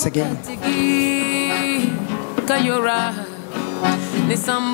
once again.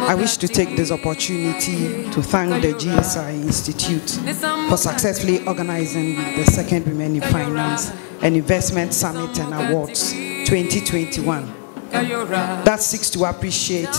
I wish to take this opportunity to thank the GSI Institute for successfully organizing the second Women in Finance and Investment Summit and Awards 2021 that seeks to appreciate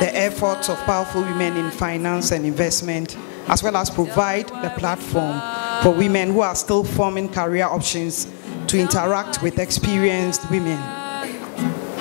the efforts of powerful women in finance and investment, as well as provide the platform for women who are still forming career options to interact with experienced women,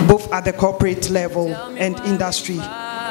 both at the corporate level and industry,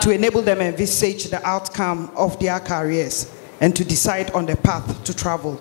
to enable them envisage the outcome of their careers and to decide on the path to travel.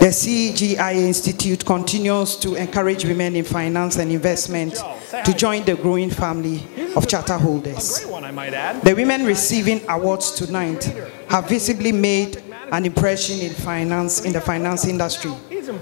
The CGI Institute continues to encourage women in finance and investment to join the growing family of charter holders. The women receiving awards tonight have visibly made an impression in finance in the finance industry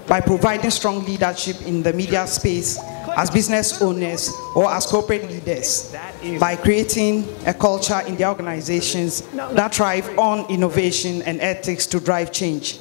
by providing strong leadership in the media space as business owners or as corporate leaders by creating a culture in their organizations that thrive on innovation and ethics to drive change.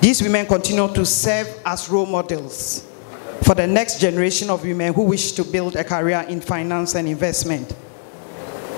These women continue to serve as role models for the next generation of women who wish to build a career in finance and investment.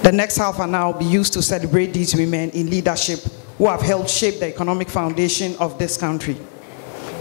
The next half an hour will be used to celebrate these women in leadership who have helped shape the economic foundation of this country.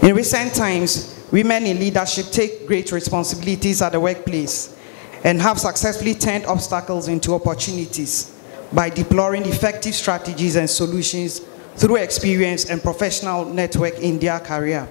In recent times, women in leadership take great responsibilities at the workplace and have successfully turned obstacles into opportunities by deploying effective strategies and solutions through experience and professional network in their career.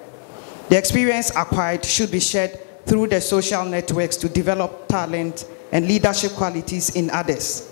The experience acquired should be shared through the social networks to develop talent and leadership qualities in others.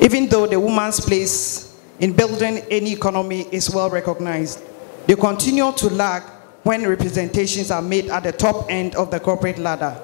Even though the woman's place in building any economy is well recognized, they continue to lag when representations are made at the top end of the corporate ladder,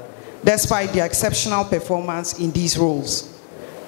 despite their exceptional performance in these roles.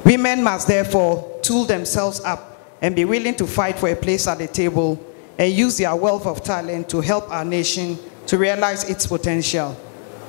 Women must therefore tool themselves up and be willing to fight for a place at the table and use their wealth of talent to help our nation to realize its potential.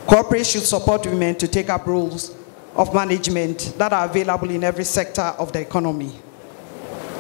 Corporates should support women to take up roles of management that are available in every sector of the economy.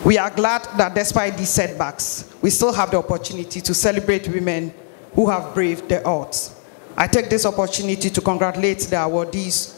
We are glad that despite these setbacks, we still have the opportunity to celebrate women who have braved the odds. I take this opportunity to congratulate the awardees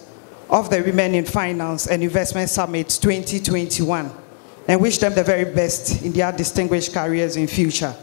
of the Women in Finance and Investment Summit 2021 and wish them the very best in their distinguished careers in future.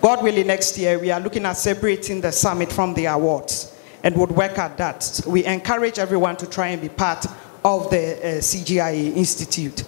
God willing, next year we are looking at separating the summit from the awards and would work at that. We encourage everyone to try and be part of the uh, Institute.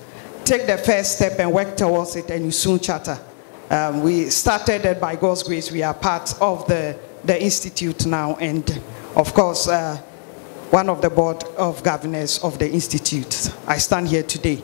Take the first step and work towards it and you soon chatter. Um, we started by God's grace. We are part of the, the Institute now and of course, uh, one of the board of governors of the Institute. I stand here today.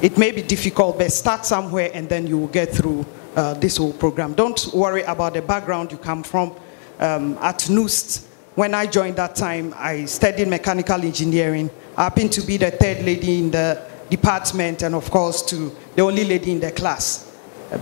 It may be difficult, but start somewhere and then you will get through uh, this whole program. Don't worry about the background you come from. Um, at NUST, when I joined that time, I studied mechanical engineering. I happened to be the third lady in the department and of course to the only lady in the class.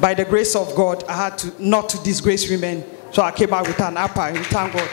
By the grace of God, I had to not to disgrace women, so I came out with an upper and thank God.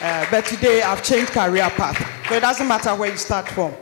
Uh, but today I've changed career path. So it doesn't matter where you start from.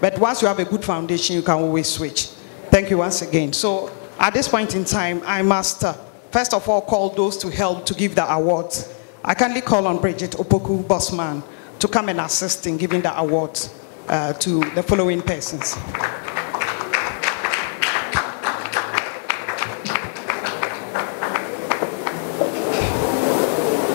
But once you have a good foundation, you can always switch. Thank you once again. So at this point in time, I must uh, first of all call those to help to give the awards. I kindly call on Bridget Opoku Bossman to come and assist in giving the awards uh, to the following persons.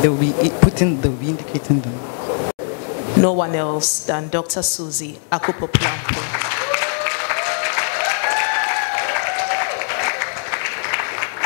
They will be putting, they will be indicating them no one else than Dr. Suzy Aku Puplampu.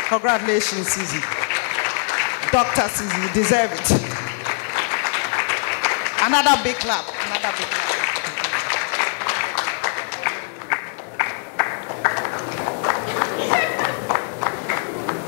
Congratulations, Suzy. Dr. Suzy, you deserve it. Another big clap. Another big clap.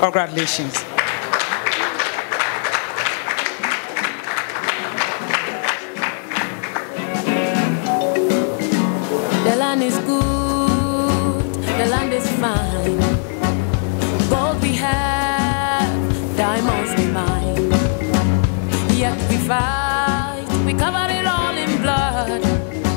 Congratulations.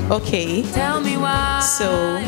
Okay. Tell me why. So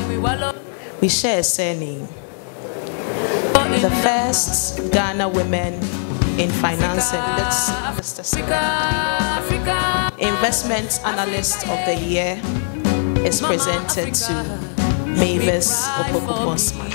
we share a surname. The first Ghana women in financing. That's Mr. Secretary. Investment Analyst of the Year is presented to Mavis Opoku Bossman.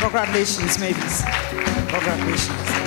Congratulations, Mavis. Congratulations.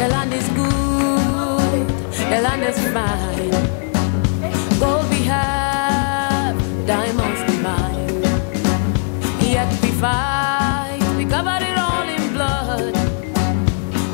The land is good, the land is fine. Gold we have, diamonds we mine. Yet we fight, we covered it all in blood.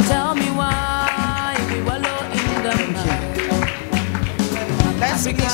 Tell me why we wallow in the mud. On Africa,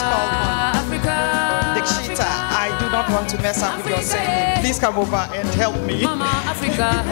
to mess up with your singing. Please come over and help me. Mama Africa,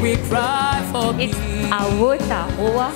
we cry for It's peace. Awota Hoa.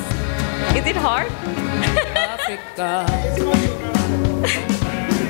Is it hard? Africa,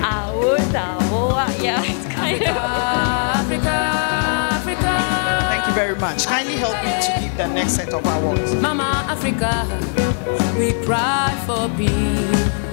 Awota Hoa. Yeah, it's kind of. Africa, Africa. Thank you very much. Kindly help me to give the next set of awards. Mama Africa, we cry for peace.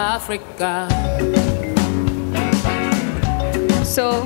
Africa, So,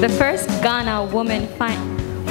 the first Ghana Woman,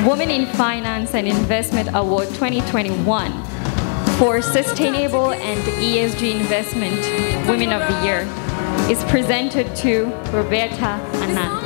Woman in Finance and Investment Award 2021 for Sustainable and ESG Investment Women of the Year is presented to Roberta Annan.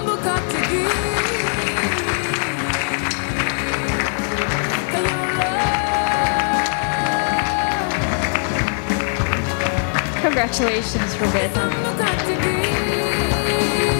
Congratulations, Roberta.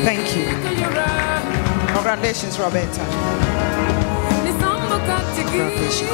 Thank you. Congratulations, Roberta. Congratulations.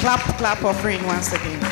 Clap, clap offering once again.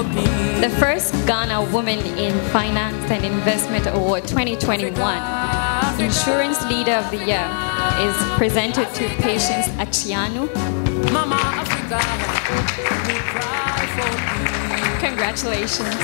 The first Ghana Woman in Finance and Investment Award 2021 Insurance Leader of the Year is presented to Patience Akyianu. Mama Africa, we cry for peace. Congratulations.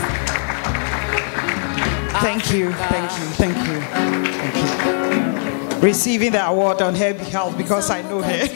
Thank you, thank you, thank you, thank you. Receiving the award on her behalf because I know her.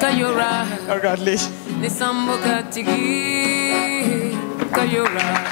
Kayora, Congratulations. Nisamboka tigi, Kayora,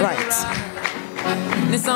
Right.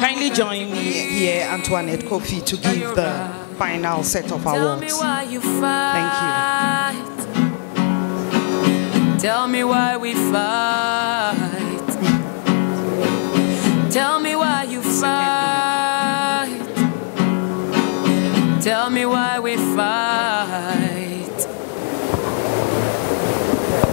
Kindly join me here, Antoinette Kofi, to give the final set of Tell me awards. why you fight. Tell me why we fight.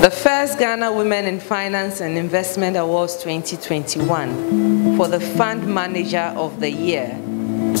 The first Ghana Women in Finance and Investment Awards 2021 for the Fund Manager of the Year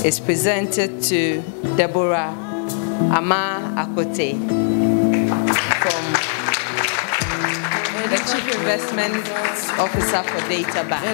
is presented to Deborah Armah Akotey from the Chief Investment Officer for Data Bank.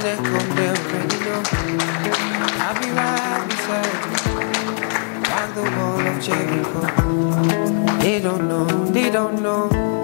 They don't know, they don't know.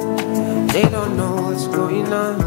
They don't know what's going on.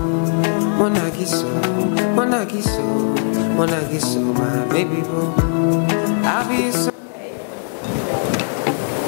Monagiso, Monagiso, Monagiso, my baby boo. I'll be so.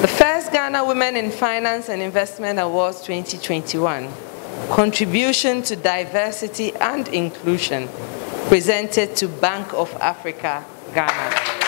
The first Ghana Women in Finance and Investment Awards 2021, Contribution to Diversity and Inclusion, presented to Bank of Africa, Ghana.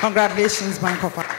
Congratulations, Bank of Africa.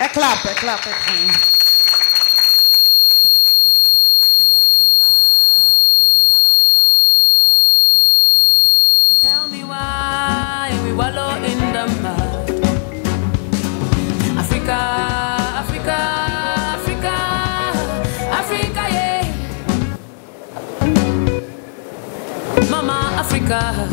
A clap, a clap, a clap. Me why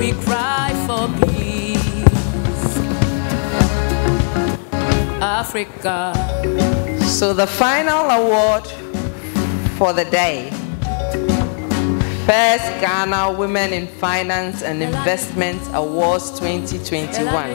we cry for peace. Africa. So the final award for the day. First Ghana Women in Finance and Investment Awards 2021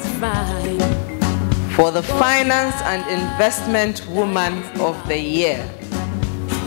for the Finance and Investment Woman of the Year.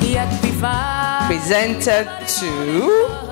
Yet we fight. Presented to,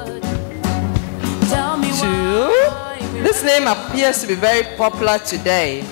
to, this name appears to be very popular today.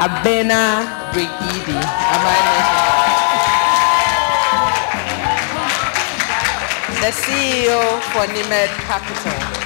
Abena Brigidi. The CEO for Nimed Capital.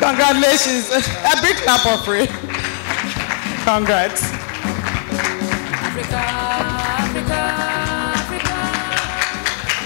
Congratulations. A big clap free. Congrats.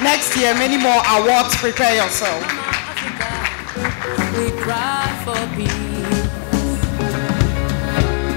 Next year, many more awards. Prepare yourself.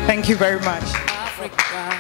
Thank you very much. Africa.